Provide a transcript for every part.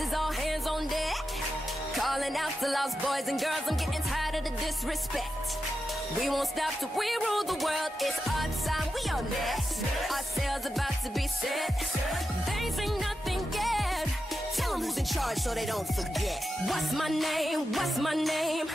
is all hands on deck. Calling out to lost boys and girls, I'm getting tired of the disrespect. We won't stop till we rule the world. It's our time, we are next. Our sails about to be set. They ain't nothing yet. Tell them who's in charge so they don't forget. What's my name? What's my name?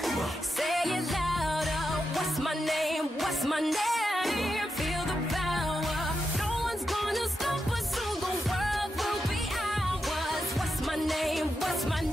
What's my?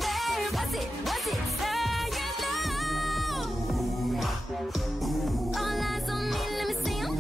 What's it? What's it? Say it now. All eyes on me, let me see 'em.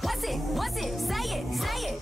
What's it? What's it? Say it, say it.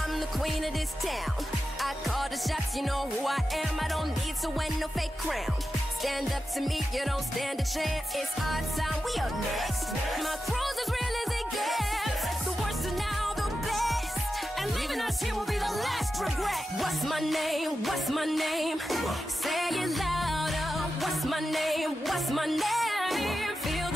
I'm the queen of this town. I call the shots, you know who I am. I don't need to wear no fake crown. Stand up to me, you don't stand a chance. It's our time, we are next. My crew's as real as it gets. The worst are now the best. And leaving us here will be the last regret. What's my name? What's my name? Say it louder. What's my name? What's my name?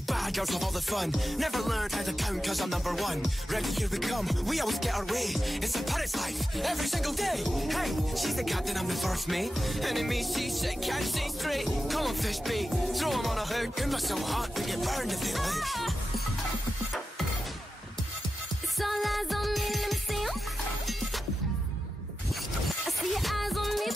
Bad girls have all the fun. Never learned how to count cause I'm number one. Ready, here we come, we always get our way. It's a pirate's life, every single day. Hey, she's the captain, I'm the first mate. Enemy seasick, can't see straight. Come on, fish bait, throw 'em on a hook. You're not so hot, we get burned if they leak.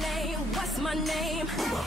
Name? What's my name?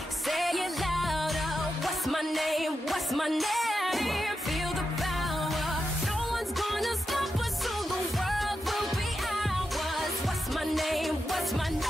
Say it louder. What's my name? What's my name? Feel the power. No one's gonna stop us, so the world will be ours. What's my name? What's my name?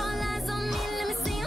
All eyes on me, let me see.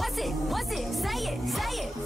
What's it? What's it? Say it, say it.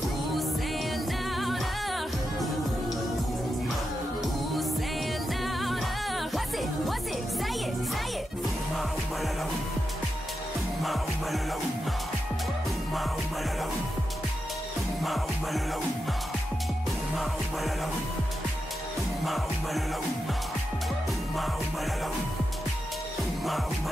What's it? What's it? Say it, say it.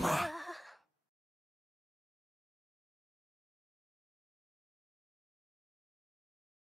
Ma